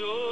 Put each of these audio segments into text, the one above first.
know.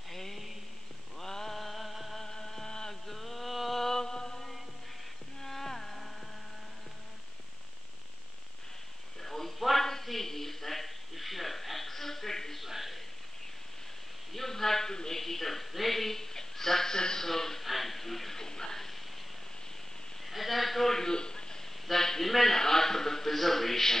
women are for the preservation,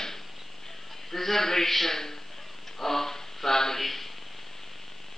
preservation of family,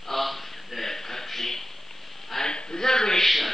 of their country, and preservation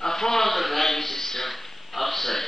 of all the value system of service.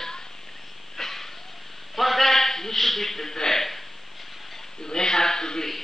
For that, you should be prepared. You may have to be.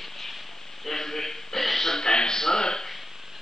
There will be sometimes hurt,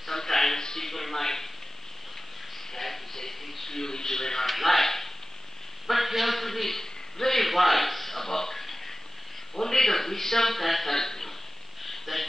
sometimes people might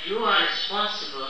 you are responsible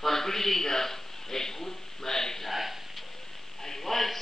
for building up a good married life. And once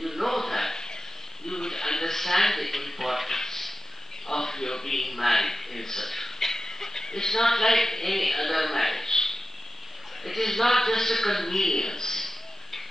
you know that, you will understand the importance of your being married in such. It's not like any other marriage. It is not just a convenience,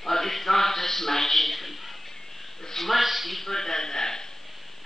or it's not just matching people. It's much deeper than that.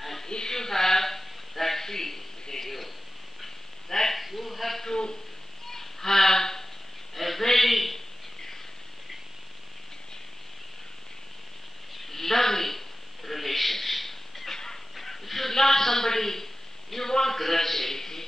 And if you have that feeling within you, that you have to have a very loving relationship. If you love somebody, you won't grudge anything,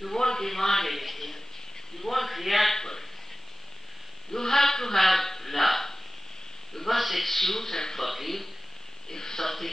you won't demand anything, you won't react for it. You have to have love. You must excuse and forgive if something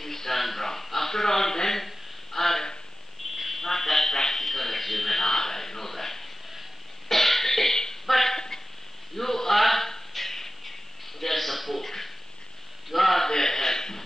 You are their help.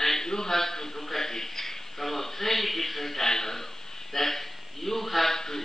And you have to look at it from a very different angle that you have to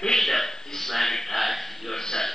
build up this mentality yourself.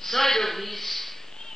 Side of these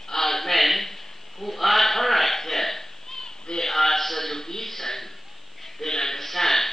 are men who are alright there. They are Sadhgis and they understand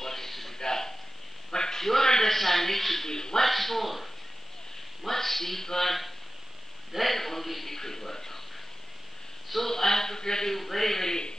what is to be done. But your understanding should be much more, much deeper to be very, very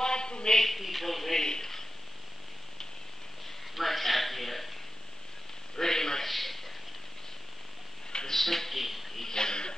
want to make people very much happier, very much respecting each other.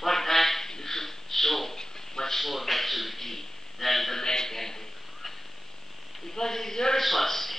For that, you should show much more maturity than the man can do. Because it's your responsibility.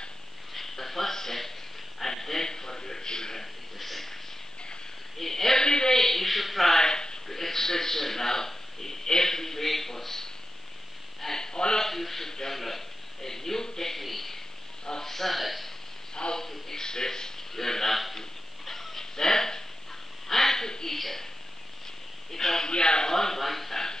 we are all one family.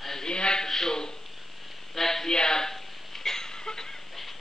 And we have to show that we are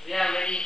we are very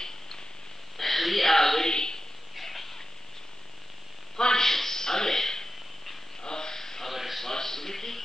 we are very conscious, aware of our responsibility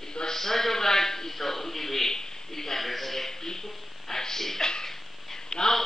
because Sahaja is the only way we can resurrect people and save them. Now